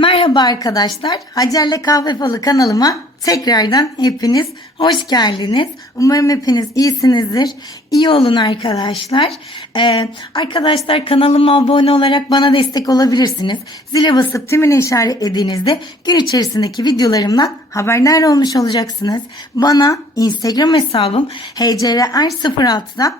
Merhaba arkadaşlar. Hacer'le Kahve Falı kanalıma tekrardan hepiniz hoş geldiniz. Umarım hepiniz iyisinizdir. İyi olun arkadaşlar. Ee, arkadaşlar kanalıma abone olarak bana destek olabilirsiniz. Zile basıp tümünü işaretlediğinizde gün içerisindeki videolarımdan haberdar olmuş olacaksınız. Bana Instagram hesabım hcr06'dan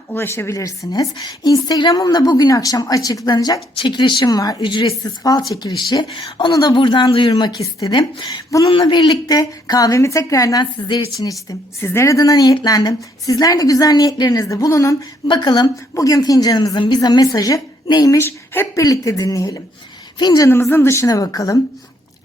ulaşabilirsiniz. Instagram'ımda bugün akşam açıklanacak çekilişim var. Ücretsiz fal çekilişi. Onu da buradan duyurmak istedim. Bununla birlikte kahvemi tekrardan sizler için içtim. Sizler adına niyetlendim. Sizler de güzel niyetlerinizde bulunun. Bakalım bugün fincanımızın bize mesajı neymiş? Hep birlikte dinleyelim. Fincanımızın dışına bakalım.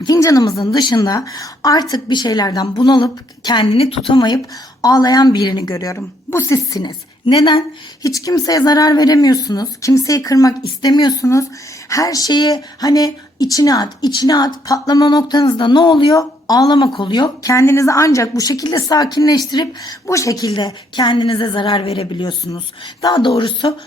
Fincanımızın dışında artık bir şeylerden bunalıp kendini tutamayıp ağlayan birini görüyorum. Bu sizsiniz. Neden? Hiç kimseye zarar veremiyorsunuz. Kimseyi kırmak istemiyorsunuz. Her şeyi hani içine at, içine at. Patlama noktanızda ne oluyor? Ağlamak oluyor. Kendinizi ancak bu şekilde sakinleştirip bu şekilde kendinize zarar verebiliyorsunuz. Daha doğrusu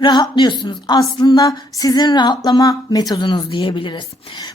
rahatlıyorsunuz. Aslında sizin rahatlama metodunuz diyebiliriz.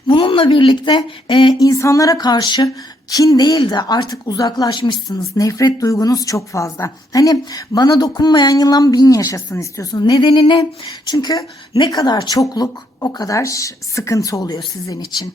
Bununla birlikte e, insanlara karşı kin değil de artık uzaklaşmışsınız. Nefret duygunuz çok fazla. Hani bana dokunmayan yılan bin yaşasın istiyorsunuz. Nedeni ne? Çünkü ne kadar çokluk o kadar sıkıntı oluyor sizin için.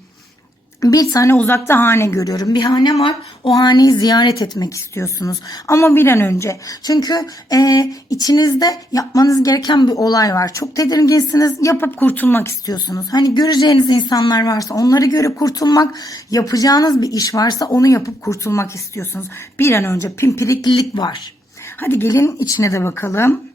Bir tane uzakta hane görüyorum. Bir hane var. O haneyi ziyaret etmek istiyorsunuz. Ama bir an önce. Çünkü e, içinizde yapmanız gereken bir olay var. Çok tedirginsiniz. Yapıp kurtulmak istiyorsunuz. Hani göreceğiniz insanlar varsa onları görüp kurtulmak. Yapacağınız bir iş varsa onu yapıp kurtulmak istiyorsunuz. Bir an önce pimpiriklilik var. Hadi gelin içine de bakalım.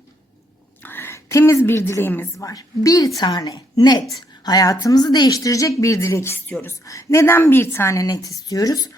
Temiz bir dileğimiz var. Bir tane net hayatımızı değiştirecek bir dilek istiyoruz. Neden bir tane net istiyoruz?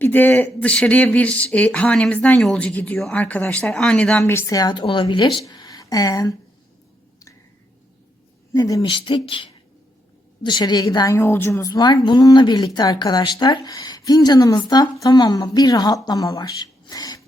Bir de dışarıya bir e, hanemizden yolcu gidiyor arkadaşlar. Aniden bir seyahat olabilir. Ee, ne demiştik? Dışarıya giden yolcumuz var. Bununla birlikte arkadaşlar fincanımızda tamam mı bir rahatlama var.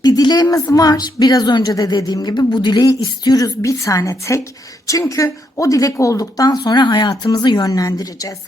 Bir dileğimiz var. Biraz önce de dediğim gibi bu dileği istiyoruz bir tane tek. Çünkü o dilek olduktan sonra hayatımızı yönlendireceğiz.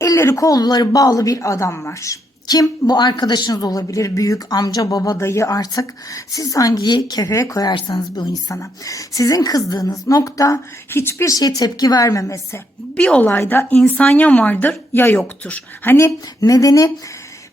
Elleri kolları bağlı bir adam var. Kim? Bu arkadaşınız olabilir. Büyük amca, baba, dayı artık. Siz hangi kefeye koyarsanız bu insana. Sizin kızdığınız nokta hiçbir şeye tepki vermemesi. Bir olayda insan ya vardır ya yoktur. Hani nedeni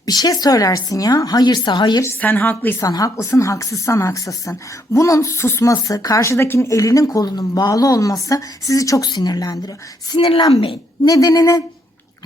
bir şey söylersin ya hayırsa hayır sen haklıysan haklısın haksızsan haksızsın. Bunun susması karşıdakinin elinin kolunun bağlı olması sizi çok sinirlendiriyor. Sinirlenmeyin. Nedeni ne?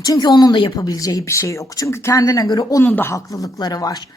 Çünkü onun da yapabileceği bir şey yok. Çünkü kendine göre onun da haklılıkları var.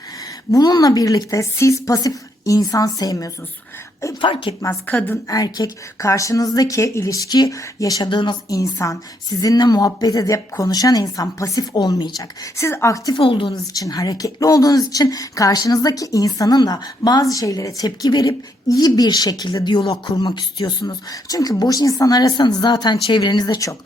Bununla birlikte siz pasif insan sevmiyorsunuz. E, fark etmez kadın erkek karşınızdaki ilişki yaşadığınız insan sizinle muhabbet edip konuşan insan pasif olmayacak. Siz aktif olduğunuz için hareketli olduğunuz için karşınızdaki insanın da bazı şeylere tepki verip iyi bir şekilde diyalog kurmak istiyorsunuz. Çünkü boş insan arasanız zaten çevrenizde çok.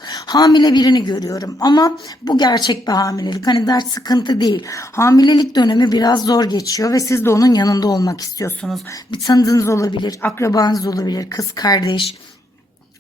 Hamile birini görüyorum ama bu gerçek bir hamilelik. Hani dert sıkıntı değil. Hamilelik dönemi biraz zor geçiyor ve siz de onun yanında olmak istiyorsunuz. Bir tanıdığınız olabilir, akrabanız olabilir, kız kardeş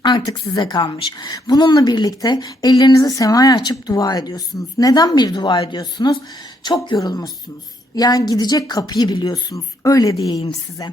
artık size kalmış. Bununla birlikte ellerinizi semaya açıp dua ediyorsunuz. Neden bir dua ediyorsunuz? Çok yorulmuşsunuz. Yani gidecek kapıyı biliyorsunuz. Öyle diyeyim size.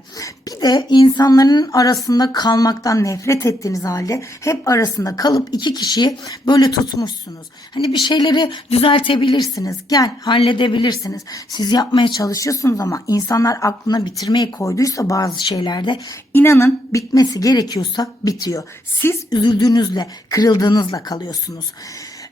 Bir de insanların arasında kalmaktan nefret ettiğiniz halde hep arasında kalıp iki kişiyi böyle tutmuşsunuz. Hani bir şeyleri düzeltebilirsiniz. Gel halledebilirsiniz. Siz yapmaya çalışıyorsunuz ama insanlar aklına bitirmeyi koyduysa bazı şeylerde inanın bitmesi gerekiyorsa bitiyor. Siz üzüldüğünüzle, kırıldığınızla kalıyorsunuz.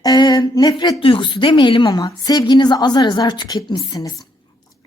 Ee, nefret duygusu demeyelim ama sevginizi azar azar tüketmişsiniz.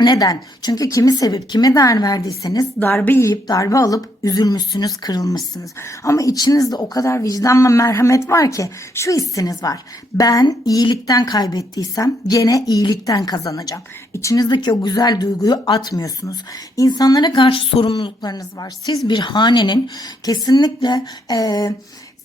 Neden? Çünkü kimi sevip kime değer verdiyseniz darbe yiyip darbe alıp üzülmüşsünüz, kırılmışsınız. Ama içinizde o kadar vicdan ve merhamet var ki şu hissiniz var. Ben iyilikten kaybettiysem gene iyilikten kazanacağım. İçinizdeki o güzel duyguyu atmıyorsunuz. İnsanlara karşı sorumluluklarınız var. Siz bir hanenin kesinlikle e,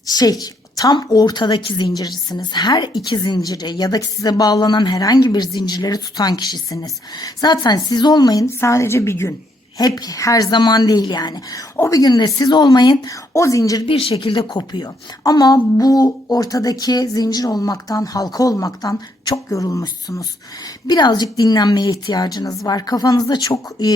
şey tam ortadaki zincirsiniz. Her iki zinciri ya da size bağlanan herhangi bir zincirleri tutan kişisiniz. Zaten siz olmayın sadece bir gün Hep her zaman değil yani. O bir günde siz olmayın o zincir bir şekilde kopuyor. Ama bu ortadaki zincir olmaktan, halka olmaktan çok yorulmuşsunuz. Birazcık dinlenmeye ihtiyacınız var. Kafanızda çok e,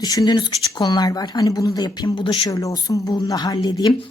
düşündüğünüz küçük konular var. Hani bunu da yapayım, bu da şöyle olsun, bunu da halledeyim.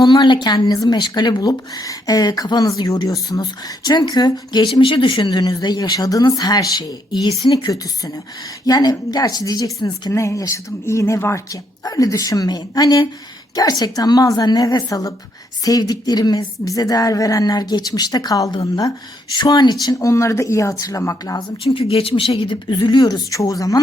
Onlarla kendinizi meşgale bulup e, kafanızı yoruyorsunuz. Çünkü geçmişi düşündüğünüzde yaşadığınız her şeyi, iyisini kötüsünü. Yani gerçi diyeceksiniz ki ne yaşadım, iyi ne var ki? Öyle düşünmeyin. Hani gerçekten bazen nefes alıp sevdiklerimiz, bize değer verenler geçmişte kaldığında şu an için onları da iyi hatırlamak lazım. Çünkü geçmişe gidip üzülüyoruz çoğu zaman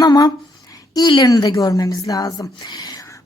ama iyilerini de görmemiz lazım.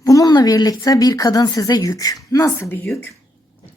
Bununla birlikte bir kadın size yük. Nasıl bir yük?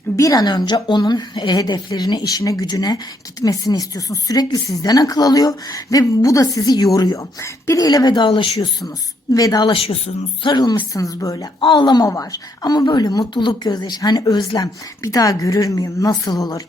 Bir an önce onun e, hedeflerine, işine, gücüne gitmesini istiyorsunuz. Sürekli sizden akıl alıyor ve bu da sizi yoruyor. Biriyle vedalaşıyorsunuz. Vedalaşıyorsunuz. Sarılmışsınız böyle. Ağlama var. Ama böyle mutluluk gözyaşı. Hani özlem. Bir daha görür müyüm? Nasıl olur?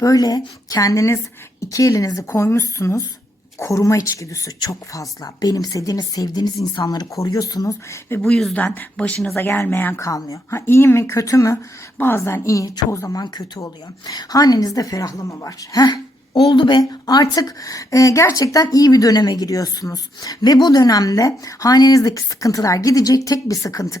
Böyle kendiniz iki elinizi koymuşsunuz koruma içgüdüsü çok fazla. Benimsediğiniz, sevdiğiniz insanları koruyorsunuz ve bu yüzden başınıza gelmeyen kalmıyor. Ha iyi mi, kötü mü? Bazen iyi, çoğu zaman kötü oluyor. Hanenizde ferahlama var. Heh, oldu be. Artık e, gerçekten iyi bir döneme giriyorsunuz. Ve bu dönemde hanenizdeki sıkıntılar gidecek. Tek bir sıkıntı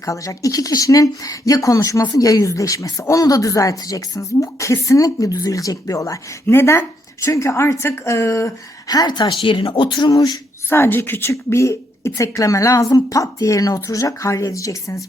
kalacak. İki kişinin ya konuşması ya yüzleşmesi. Onu da düzelteceksiniz. Bu kesinlikle düzelecek bir olay. Neden? Çünkü artık e, her taş yerine oturmuş. Sadece küçük bir itekleme lazım. Pat diye yerine oturacak halledeceksiniz.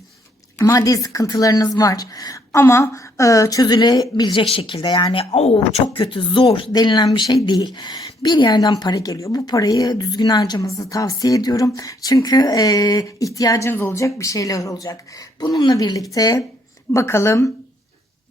Maddi sıkıntılarınız var ama e, çözülebilecek şekilde yani o çok kötü zor denilen bir şey değil. Bir yerden para geliyor. Bu parayı düzgün harcamanızı tavsiye ediyorum. Çünkü e, ihtiyacınız olacak bir şeyler olacak. Bununla birlikte bakalım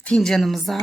fincanımıza.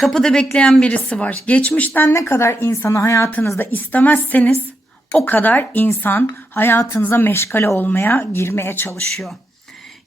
Kapıda bekleyen birisi var. Geçmişten ne kadar insanı hayatınızda istemezseniz o kadar insan hayatınıza meşgale olmaya, girmeye çalışıyor.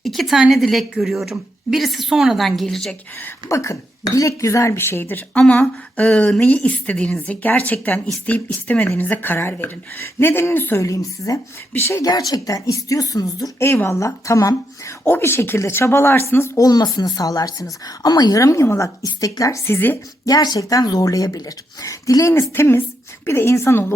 İki tane dilek görüyorum. Birisi sonradan gelecek. Bakın dilek güzel bir şeydir ama e, neyi istediğinizi gerçekten isteyip istemediğinize karar verin. Nedenini söyleyeyim size. Bir şey gerçekten istiyorsunuzdur. Eyvallah tamam. O bir şekilde çabalarsınız olmasını sağlarsınız. Ama yarım yamalak istekler sizi gerçekten zorlayabilir. Dileğiniz temiz bir de insanoğlu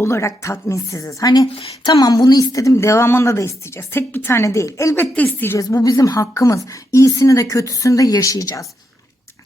olarak tatminsiziz. Hani tamam bunu istedim devamında da isteyeceğiz. Tek bir tane değil. Elbette isteyeceğiz. Bu bizim hakkımız. İyisini de kötüsünü de yaşayacağız.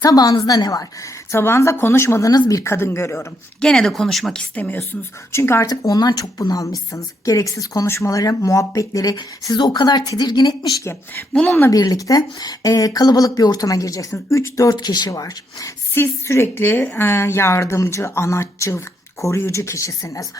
Tabağınızda ne var? Tabağınızda konuşmadığınız bir kadın görüyorum. Gene de konuşmak istemiyorsunuz. Çünkü artık ondan çok bunalmışsınız. Gereksiz konuşmaları, muhabbetleri sizi o kadar tedirgin etmiş ki. Bununla birlikte e, kalabalık bir ortama gireceksiniz. 3-4 kişi var. Siz sürekli e, yardımcı, anatçıl, koruyucu kişisiniz.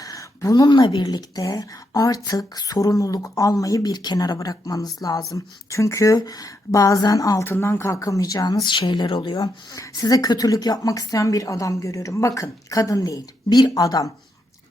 Bununla birlikte artık sorumluluk almayı bir kenara bırakmanız lazım. Çünkü bazen altından kalkamayacağınız şeyler oluyor. Size kötülük yapmak isteyen bir adam görüyorum. Bakın kadın değil bir adam.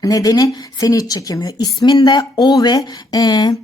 Nedeni seni hiç çekemiyor. İsminde O ve E,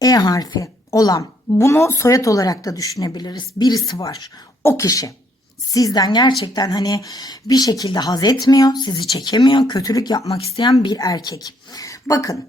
e harfi olan. Bunu soyad olarak da düşünebiliriz. Birisi var. O kişi sizden gerçekten hani bir şekilde haz etmiyor, sizi çekemiyor, kötülük yapmak isteyen bir erkek. Bakın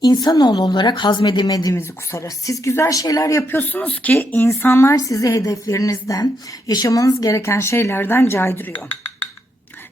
insanoğlu olarak hazmedemediğimizi kusarız. Siz güzel şeyler yapıyorsunuz ki insanlar sizi hedeflerinizden, yaşamanız gereken şeylerden caydırıyor.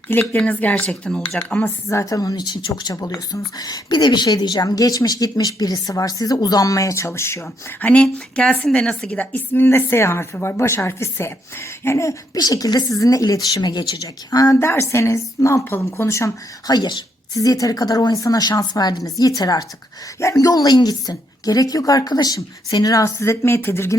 Dilekleriniz gerçekten olacak ama siz zaten onun için çok çabalıyorsunuz. Bir de bir şey diyeceğim. Geçmiş gitmiş birisi var. Size uzanmaya çalışıyor. Hani gelsin de nasıl gider? İsminde S harfi var. Baş harfi S. Yani bir şekilde sizinle iletişime geçecek. Ha derseniz ne yapalım konuşalım. Hayır. Siz yeteri kadar o insana şans verdiniz. Yeter artık. Yani yollayın gitsin. Gerek yok arkadaşım. Seni rahatsız etmeye, tedirgin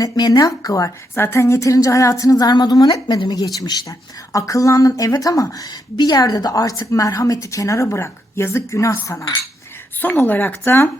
etmeye ne hakkı var? Zaten yeterince hayatını darma duman etmedi mi geçmişte? Akıllandın evet ama bir yerde de artık merhameti kenara bırak. Yazık günah sana. Son olarak da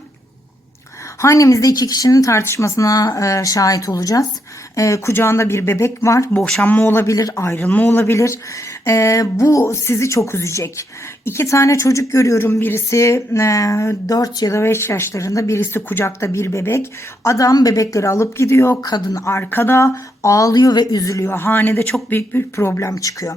hanemizde iki kişinin tartışmasına e, şahit olacağız. E, kucağında bir bebek var. Boşanma olabilir, ayrılma olabilir. E, bu sizi çok üzecek. İki tane çocuk görüyorum. Birisi e, 4 ya da 5 yaşlarında. Birisi kucakta bir bebek. Adam bebekleri alıp gidiyor. Kadın arkada ağlıyor ve üzülüyor. Hanede çok büyük bir problem çıkıyor.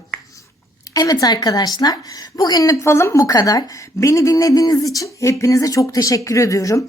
Evet arkadaşlar bugünlük falım bu kadar. Beni dinlediğiniz için hepinize çok teşekkür ediyorum.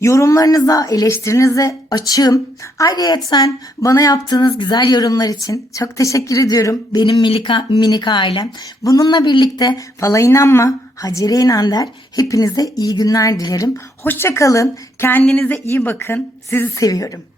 Yorumlarınıza, eleştirinize açığım. Ayrıca bana yaptığınız güzel yorumlar için çok teşekkür ediyorum. Benim milika, minik ailem. Bununla birlikte fala inanma, Hacer'e inan der. Hepinize iyi günler dilerim. Hoşçakalın. Kendinize iyi bakın. Sizi seviyorum.